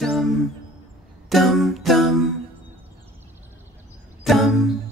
Dum, dum, dum. Dum,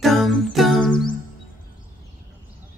dum, dum.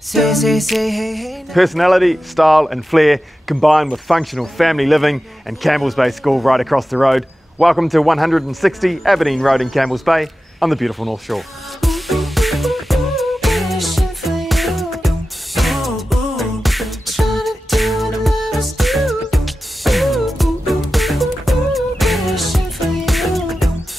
Say, say, say, hey, hey. Personality, style, and flair combined with functional family living and Campbell's Bay School right across the road. Welcome to 160 Aberdeen Road in Campbell's Bay on the beautiful North Shore.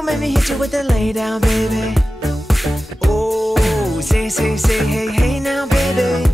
gon' make me hit you with the lay down, baby. Oh, say, say, say, hey, hey now, baby.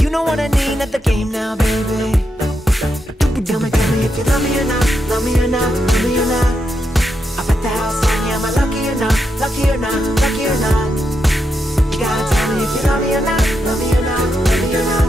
You know what I need at the game now, baby. Tell me, tell me if you love me or not, love me or not, love me or not. I bet the house on you, am I lucky or not, lucky or not, lucky or not? You gotta tell me if you love me or not, love me or not, love me or not.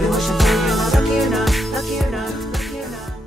We wish I'm you, am I lucky or not, lucky or not, lucky or not?